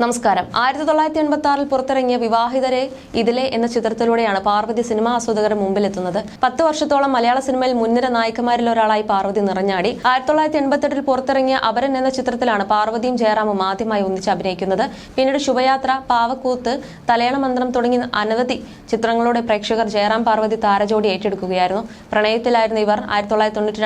നമസ്കാരം. ആയിരത്തി തൊള്ളായിരത്തി എൺപത്തി ആറിൽ പുറത്തിറങ്ങിയ വിവാഹിതരെ ഇതിലെ എന്ന ചിത്രത്തിലൂടെയാണ് പാർവതി സിനിമാ ആസ്വാദകരുടെ മുമ്പിലെത്തുന്നത്. പത്ത് വർഷത്തോളം മലയാള സിനിമയിൽ മുൻനിര നായികമാരിൽ ഒരാളായി പാർവതി നിറഞ്ഞാടി. ആയിരത്തി തൊള്ളായിരത്തി എൺപത്തെട്ടിൽ പുറത്തിറങ്ങിയ അപരൻ എന്ന ചിത്രത്തിലാണ് പാർവതിയും ജയറാമും ആദ്യമായി ഒന്നിച്ച് അഭിനയിക്കുന്നത്. പിന്നീട് ശുഭയാത്ര പാവക്കൂത്ത് തലയണ മന്ത്രം തുടങ്ങി അനവധി ചിത്രങ്ങളുടെ പ്രേക്ഷകർ ജയറാം പാർവതി താരജോഡി ഏറ്റെടുക്കുകയായിരുന്നു. പ്രണയത്തിലായിരുന്ന ഇവർ ആയിരത്തി തൊള്ളായിരത്തി തൊണ്ണൂറ്റി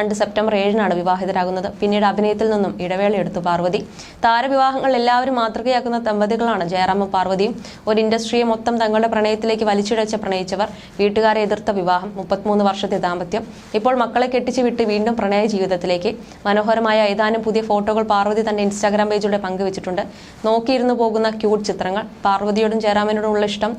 രണ്ട് സെപ്റ്റംബർ ഏഴിനാണ് വിവാഹിതരാകുന്നത്. പിന്നീട് അഭിനയത്തിൽ നിന്നും ഇടവേളയെടുത്തു പാർവതി. താരവിവാഹങ്ങൾ എല്ലാവരും മാതൃകയാക്കുന്ന ദമ്പതികളാണ് ജയറാമും പാർവതിയും. ഒരു ഇൻഡസ്ട്രിയെ മൊത്തം തങ്ങളുടെ പ്രണയത്തിലേക്ക് വലിച്ചിഴച്ച പ്രണയിച്ചവർ വീട്ടുകാരെ എതിർത്ത വിവാഹം മുപ്പത്തിമൂന്ന് വർഷത്തെ ദാമ്പത്യം. ഇപ്പോൾ മക്കളെ കെട്ടിച്ചു വിട്ട് വീണ്ടും പ്രണയ ജീവിതത്തിലേക്ക്. മനോഹരമായ ഏതാനും പുതിയ ഫോട്ടോകൾ പാർവതി തന്റെ ഇൻസ്റ്റാഗ്രാം പേജിലൂടെ പങ്കുവച്ചിട്ടുണ്ട്. നോക്കിയിരുന്നു പോകുന്ന ക്യൂട്ട് ചിത്രങ്ങൾ. പാർവതിയോടും ജയറാമിനോടുമുള്ള ഇഷ്ടം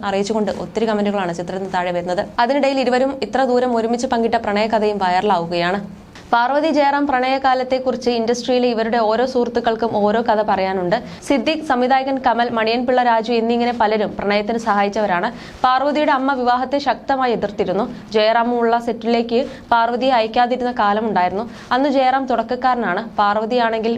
അറിയിച്ചുകൊണ്ട് ഒത്തിരി കമന്റുകളാണ് ചിത്രത്തിന് താഴെ വരുന്നത്. അതിനിടയിൽ ഇരുവരും ഇത്ര ദൂരം ഒരുമിച്ച് പങ്കിട്ട പ്രണയകഥയും വൈറലാവുകയാണ്. പാർവതി ജയറാം പ്രണയകാലത്തെക്കുറിച്ച് ഇൻഡസ്ട്രിയിലെ ഇവരുടെ ഓരോ സുഹൃത്തുക്കൾക്കും ഓരോ കഥ പറയാനുണ്ട്. സിദ്ദിഖ് സംവിധായകൻ കമൽ മണിയൻപിള്ള രാജു എന്നിങ്ങനെ പലരും പ്രണയത്തിന് സഹായിച്ചവരാണ്. പാർവതിയുടെ അമ്മ വിവാഹത്തെ ശക്തമായി എതിർത്തിരുന്നു. ജയറാമുള്ള സെറ്റിലേക്ക് പാർവതിയെ അയക്കാതിരുന്ന കാലമുണ്ടായിരുന്നു. അന്ന് ജയറാം തുടക്കക്കാരനാണ്. പാർവതിയാണെങ്കിൽ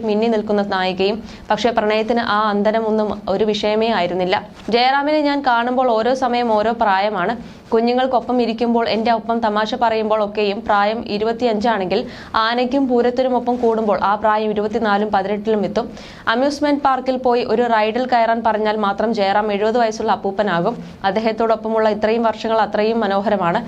മിന്നി നിൽക്കുന്ന നായികയും പക്ഷേ പ്രണയത്തിന് ആ അന്തരമൊന്നും ഒരു വിഷയമേ ആയിരുന്നില്ല. ജയറാമിനെ ഞാൻ കാണുമ്പോൾ ഓരോ സമയം ഓരോ പ്രായമാണ്. കുഞ്ഞുങ്ങൾക്കൊപ്പം ഇരിക്കുമ്പോൾ എന്റെ ഒപ്പം തമാശ പറയുമ്പോൾ ഒക്കെയും പ്രായം ഇരുപത്തിയഞ്ചാണെങ്കിൽ ആനയ്ക്കും പൂരത്തിനുമൊപ്പം കൂടുമ്പോൾ ആ പ്രായം ഇരുപത്തിനാലും പതിനെട്ടിലും എത്തും. അമ്യൂസ്മെന്റ് പാർക്കിൽ പോയി ഒരു റൈഡിൽ കയറാൻ പറഞ്ഞാൽ മാത്രം ജയറാം എഴുപത് വയസ്സുള്ള അപ്പൂപ്പനാകും. അദ്ദേഹത്തോടൊപ്പമുള്ള ഇത്രയും വർഷങ്ങൾ അത്രയും മനോഹരമാണ്.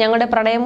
ഞങ്ങളുടെ പ്രണയം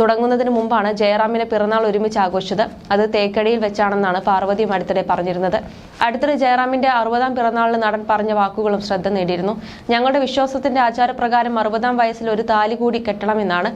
തുടങ്ങുന്നതിന് മുമ്പാണ് ജയറാമിന്റെ പിറന്നാൾ ഒരുമിച്ച് ആഘോഷിച്ചത്. അത് തേക്കടിയിൽ വെച്ചാണെന്നാണ് പാർവതിയും അടുത്തിടെ പറഞ്ഞിരുന്നത്. അടുത്തിടെ ജയറാമിന്റെ അറുപതാം പിറന്നാളിന് നടൻ പറഞ്ഞ വാക്കുകളും ശ്രദ്ധ നേടിയിരുന്നു. ഞങ്ങളുടെ വിശ്വാസത്തിന്റെ ആചാരപ്രകാരം അറുപതാം വയസ്സിൽ ഒരു താലി കൂടി കെട്ടണമെന്നാണ്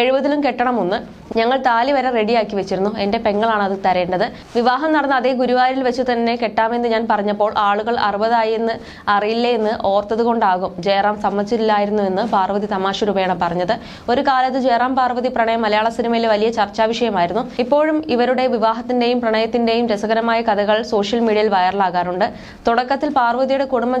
എഴുപതിലും കെട്ടണമെന്ന് ഞങ്ങൾ താലി വരെ റെഡിയാക്കി വെച്ചിരുന്നു. എന്റെ പെങ്ങളാണ് അത് തരേണ്ടത്. വിവാഹം നടന്ന അതേ ഗുരുവായൂരിൽ വെച്ച് തന്നെ കെട്ടാമെന്ന് ഞാൻ പറഞ്ഞപ്പോൾ ആളുകൾ അറുപതായി എന്ന് അറിയില്ലേ എന്ന് ഓർത്തത് കൊണ്ടാകും. ജയറാം സമ്മതിച്ചില്ലായിരുന്നു എന്ന് പാർവതി തമാശ രൂപേണ പറഞ്ഞത്. ഒരു കാലത്ത് ജയറാം പാർവതി പ്രണയം മലയാള സിനിമയിലെ വലിയ ചർച്ചാ വിഷയമായിരുന്നു. ഇപ്പോഴും ഇവരുടെ വിവാഹത്തിന്റെയും പ്രണയത്തിന്റെയും രസകരമായ കഥകൾ സോഷ്യൽ മീഡിയയിൽ വൈറലാകാറുണ്ട്. തുടക്കത്തിൽ പാർവതിയുടെ കുടുംബം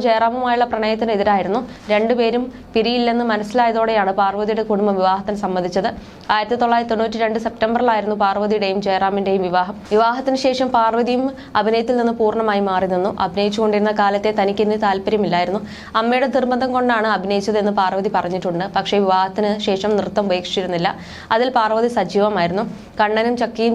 ജയറാമുമായുള്ള പ്രണയത്തിനെതിരായിരുന്നു. രണ്ടുപേരും പിരിയില്ലെന്ന് മനസ്സിലായതോടെയാണ് പാർവതിയുടെ കുടുംബം വിവാഹത്തിന് സമ്മതിച്ചത്. ആയിരത്തി തൊള്ളായിരത്തി തൊണ്ണൂറ്റി രണ്ട് സെപ്റ്റംബറിലായിരുന്നു പാർവതിയുടെയും ജയറാമിന്റെയും വിവാഹം. വിവാഹത്തിന് ശേഷം പാർവതിയും അഭിനയത്തിൽ നിന്ന് പൂർണമായി മാറി നിന്നു. അഭിനയിച്ചുകൊണ്ടിരുന്ന കാലത്തെ തനിക്ക് ഇനി താല്പര്യമില്ലായിരുന്നു. അമ്മയുടെ നിർബന്ധം കൊണ്ടാണ് അഭിനയിച്ചതെന്ന് പാർവതി പറഞ്ഞിട്ടുണ്ട്. പക്ഷേ വിവാഹത്തിന് ശേഷം നൃത്തം ഉപേക്ഷിച്ചിരുന്നില്ല. അതിൽ പാർവതി സജീവമായിരുന്നു. കണ്ണനും ചക്കിയും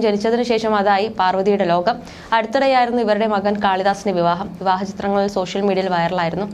ജനിച്ചതിന് ശേഷം അതായി പാർവതിയുടെ ലോകം. അടുത്തിടെയായിരുന്നു ഇവരുടെ മകൻ കാളിദാസിന്റെ വിവാഹം. വിവാഹ ചിത്രങ്ങളിൽ സോഷ്യൽ മീഡിയയിൽ വൈറലായിരുന്നു.